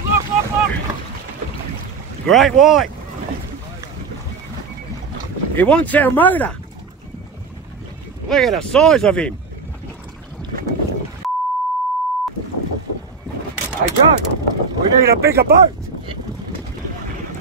Look, look, look. Great white. He wants our motor. Look at the size of him. Hey Joe, we need a bigger boat.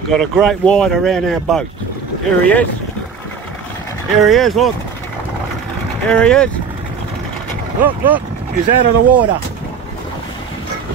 Got a great white around our boat. Here he is. Here he is, look. Here he is. Look, look, he's out of the water.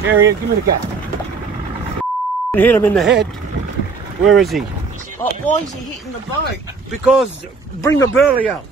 Here he is, give me the gun. Hit him in the head. Where is he? Oh, like, why is he hitting the boat? Because bring the burley up.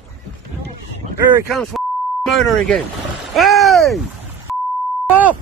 Here he comes for motor again. Hey! Off!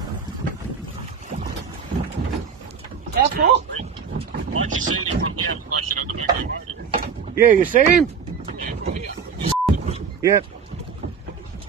Careful. Once you see him from here, the question of the motor. Yeah, you see him? Yep.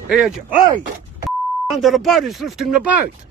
Here, hey! Under the boat, he's lifting the boat.